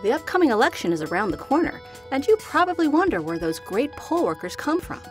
The upcoming election is around the corner, and you probably wonder where those great poll workers come from.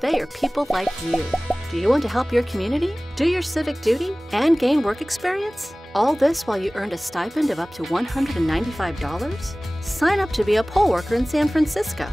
They are people like you. Do you want to help your community, do your civic duty, and gain work experience? All this while you earned a stipend of up to $195? Sign up to be a poll worker in San Francisco.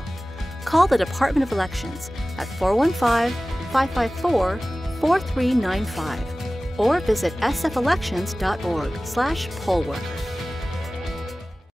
Call the Department of Elections at 415 554 4395 or visit sfelections.org slash pollworker.